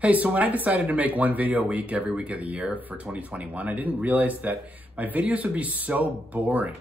Hey, so when I decided to make one video a week every week of the year for 2021, I didn't realize that my videos would be so boring.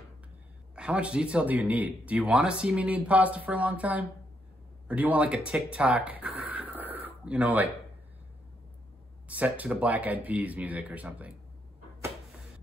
How much detail do you need? Do you want to see me knead pasta for a long time? Or do you want like a TikTok, you know, like set to the Black Eyed Peas music or something?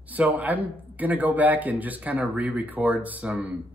So I'm gonna go back and just kind of re-record some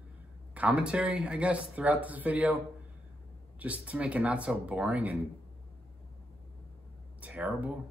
commentary, I guess, throughout this video, just to make it not so boring and terrible.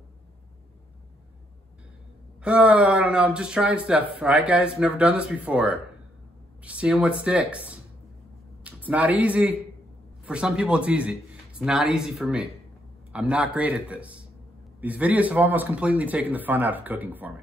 Oh, I don't know. I'm just trying stuff. All right, guys, I've never done this before. Just seeing what sticks. It's not easy. For some people, it's easy. It's not easy for me. I'm not great at this. These videos have almost completely taken the fun out of cooking for me.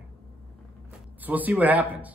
So we'll see what happens.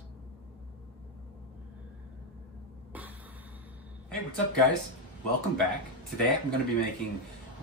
Hey, what's up guys? Welcome back. Today I'm gonna be making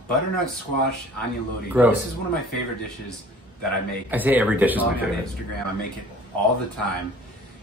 butternut squash agnolotti. Gross. This is one of my favorite dishes that I make. I say every dish is my favorite. on. Instagram. I make it all the time.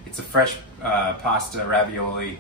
It's a fresh uh, pasta ravioli.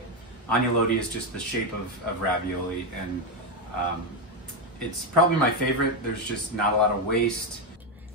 Agnolotti is just the shape of, of ravioli, and um, it's probably my favorite. There's just not a lot of waste.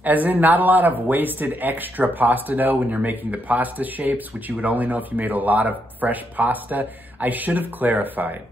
As in, not a lot of wasted extra pasta dough when you're making the pasta shapes, which you would only know if you made a lot of fresh pasta. I should have clarified.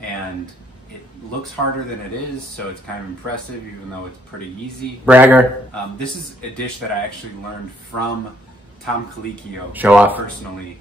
and it looks harder than it is, so it's kind of impressive, even though it's pretty easy. Bragger. Um, this is a dish that I actually learned from Tom Colicchio Show off. personally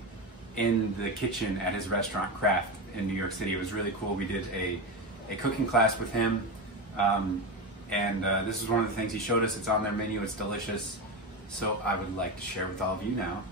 in the kitchen at his restaurant Craft in New York City. It was really cool. We did a, a cooking class with him, um, and uh, this is one of the things he showed us. It's on their menu. It's delicious. So I would like to share with all of you now.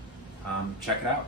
Um, check it out.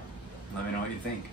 Let me know what you think.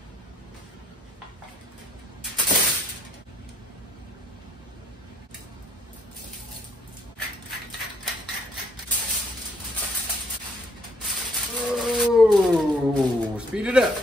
It up.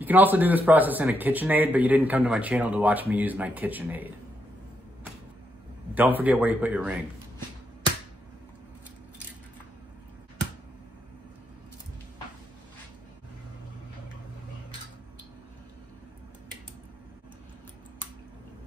You can also do this process in a KitchenAid, but you didn't come to my channel to watch me use my KitchenAid. Don't forget where you put your ring.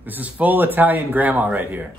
This is full Italian grandma right here.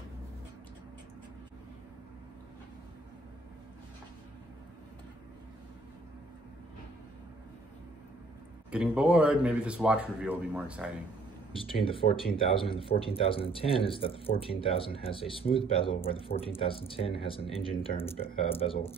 Getting bored. Maybe this watch review will be more exciting. between the 14,000 and the 14,010 is that the 14,000 has a smooth bezel where the 14,010 has an engine turned be- uh, bezel.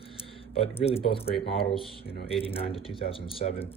But really both great models, you know, 89 to 2007.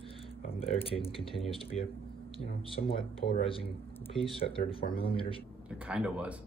Um, the Air-King continues to be a, you know, somewhat polarizing piece at 34 millimeters. It kind of was.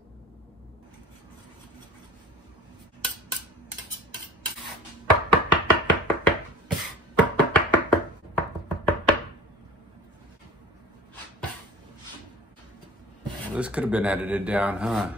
This could have been edited down, huh?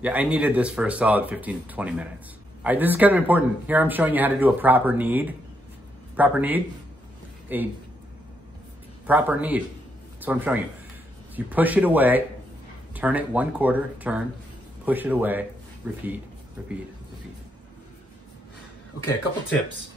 Yeah, I needed this for a solid 15 to 20 minutes. All right, this is kind of important. Here I'm showing you how to do a proper knead. Proper knead, a proper knead. That's what I'm showing you. So you push it away, turn it one quarter, turn, push it away, repeat, repeat, repeat. Okay, a couple tips.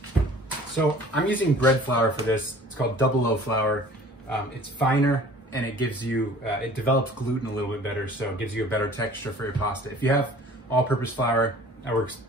So I'm using bread flour for this. It's called double O flour. Um, it's finer and it gives you, uh, it develops gluten a little bit better, so it gives you a better texture for your pasta. If you have all-purpose flour, that works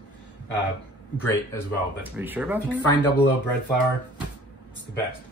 uh, great as well. But Are you sure about if you can find double O bread flour, it's the best.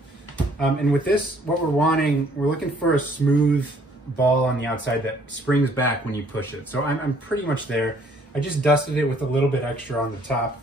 Um, and with this, what we're wanting, we're looking for a smooth ball on the outside that springs back when you push it. So I'm, I'm pretty much there. I just dusted it with a little bit extra on the top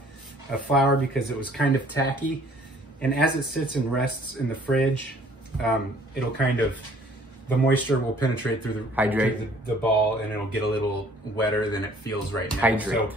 of flour because it was kind of tacky. And as it sits and rests in the fridge, um, it'll kind of, the moisture will penetrate through the, Hydrate. through the, the ball and it'll get a little wetter than it feels right now. Hydrate. So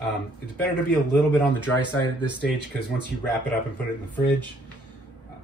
um, it's better to be a little bit on the dry side at this stage because once you wrap it up and put it in the fridge,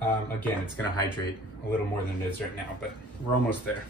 um, again, it's gonna hydrate a little more than it is right now, but we're almost there.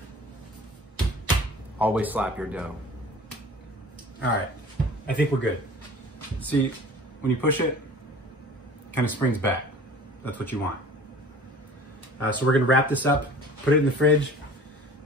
Always slap your dough. All right, I think we're good. See, when you push it, kind of springs back. That's what you want. Uh, so we're gonna wrap this up, put it in the fridge.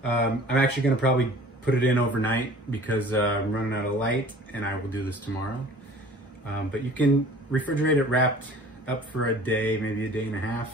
Um, I'm actually gonna probably put it in overnight because uh, I'm running out of light and I will do this tomorrow. Um, but you can refrigerate it wrapped up for a day, maybe a day and a half.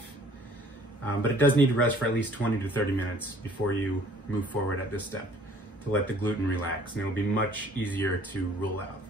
Um, but it does need to rest for at least 20 to 30 minutes before you move forward at this step to let the gluten relax and it'll be much easier to roll out.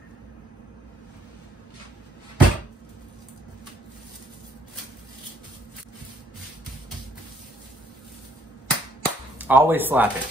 Always slap it.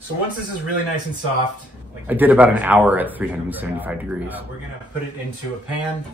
So once this is really nice and soft, like I did about an hour at 375 degrees. Uh, we're gonna put it into a pan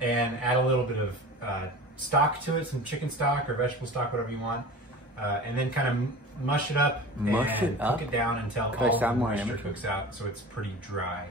and add a little bit of uh, stock to it, some chicken stock or vegetable stock, whatever you want, uh, and then kind of mush it up Mush and it up? cook it down until Could I all the moisture cooks out, so it's pretty dry.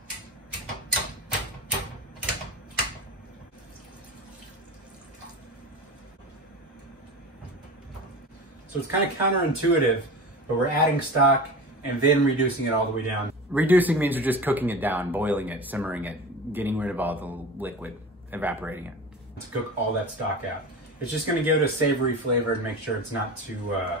So it's kind of counterintuitive, but we're adding stock and then reducing it all the way down. Reducing means you're just cooking it down, boiling it, simmering it, getting rid of all the liquid, evaporating it. to cook all that stock out. It's just gonna give it a savory flavor and make sure it's not too uh,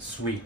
sweet.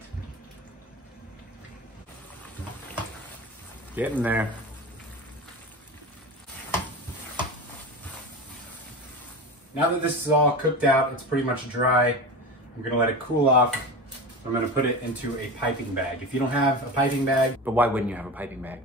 Getting there. Now that this is all cooked out, it's pretty much dry. I'm gonna let it cool off. I'm gonna put it into a piping bag. If you don't have a piping bag, But why wouldn't you have a piping bag?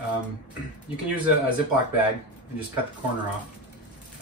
um, you can use a, a Ziploc bag and just cut the corner off.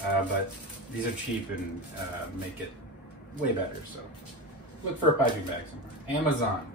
Uh, but these are cheap and uh, make it way better. So look for a piping bag somewhere. Amazon.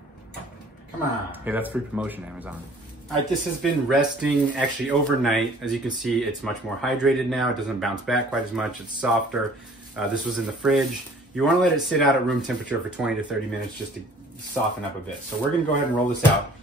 Come on. Hey, that's free promotion, Amazon. All right, this has been resting actually overnight. As you can see, it's much more hydrated now. It doesn't bounce back quite as much. It's softer. Uh, this was in the fridge. You want to let it sit out at room temperature for 20 to 30 minutes just to soften up a bit. So we're going to go ahead and roll this out.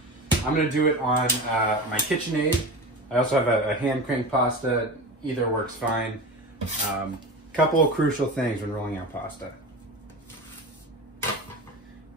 I'm going to do it on uh, my KitchenAid. I also have a, a hand crank pasta. Either works fine. Um, couple of crucial things when rolling out pasta. All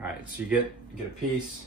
right, so you get you get a piece.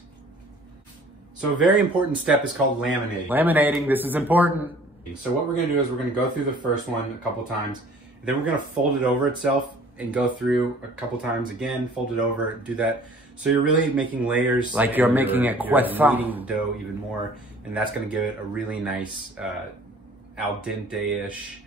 So a very important step is called laminating. Laminating, this is important. So what we're gonna do is we're gonna go through the first one a couple times, then we're gonna fold it over itself and go through a couple times again, fold it over, do that. So you're really making layers. Like you're making a you're kneading the dough even more, and that's gonna give it a really nice uh, al dente-ish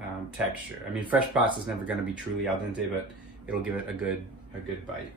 um, texture. I mean, fresh pasta is never gonna be truly al dente, but it'll give it a good a good bite.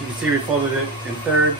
You can see we folded it in thirds.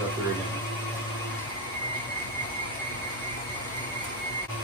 Go through again.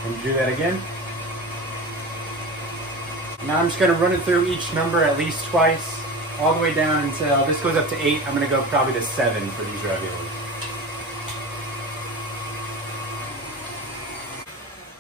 And do that again. Now I'm just gonna run it through each number at least twice, all the way down until this goes up to eight. I'm gonna go probably to seven for these raviolis.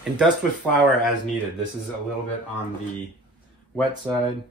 And dust with flour as needed. This is a little bit on the wet side.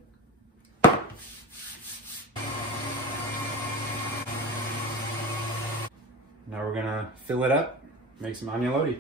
Now we're gonna fill it up, make some agnolotti.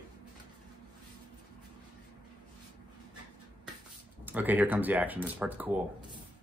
Okay, here comes the action. This part's cool.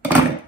I'm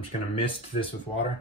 just gonna mist this with water.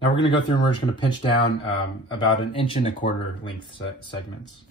Now we're gonna go through and we're just gonna pinch down um, about an inch and a quarter length se- segments.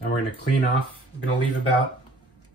And we're gonna clean off. We're gonna leave about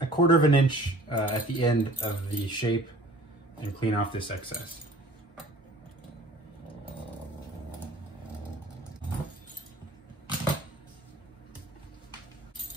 a quarter of an inch uh, at the end of the shape and clean off this excess.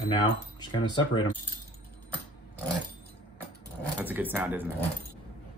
And now, just kind of separate them. That's a good sound, isn't it?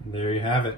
There you have it.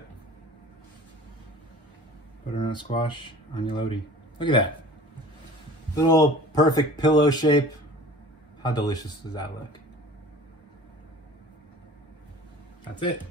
Butternut squash agnolotti. Look at that. Little perfect pillow shape. How delicious does that look? That's it.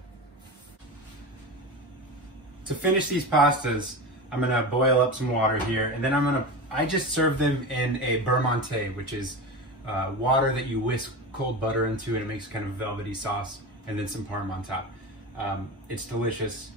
To finish these pastas, I'm gonna boil up some water here, and then I'm gonna, I just serve them in a beurre monté, which is uh, water that you whisk cold butter into, and it makes kind of velvety sauce, and then some parm on top. Um, it's delicious.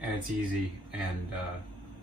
and it's easy, and uh,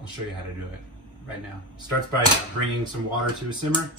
I'll show you how to do it right now. Starts by bringing some water to a simmer,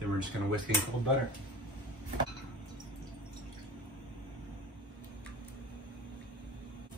then we're just gonna whisk in cold butter.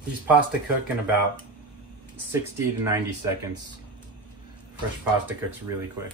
These pasta cook in about 60 to 90 seconds. Fresh pasta cooks really quick.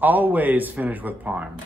Always finish with parm.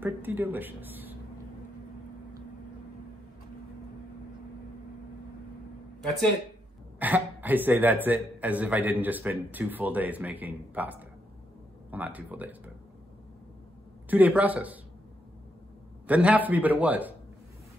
Pretty delicious. That's it. I say that's it as if I didn't just spend two full days making pasta. Well, not two full days, but two day process. Doesn't have to be, but it was.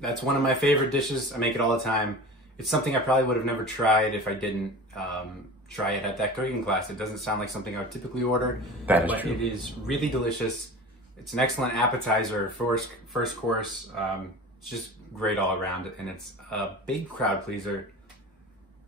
That's one of my favorite dishes. I make it all the time. It's something I probably would have never tried if I didn't um, try it at that cooking class. It doesn't sound like something I would typically order, That is but true. it is really delicious. It's an excellent appetizer, first first course. Um, it's just great all around, and it's a big crowd pleaser.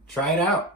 Try it out.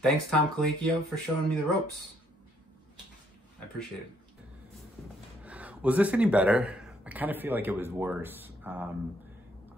Thanks, Tom Colicchio, for showing me the ropes. I appreciate it. Was this any better? Kind of feel like it was worse. Um,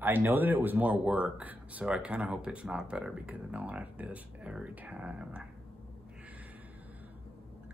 I know that it was more work, so I kind of hope it's not better because I don't want to have to do this every time.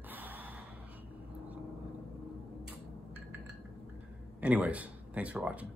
Anyways, thanks for watching.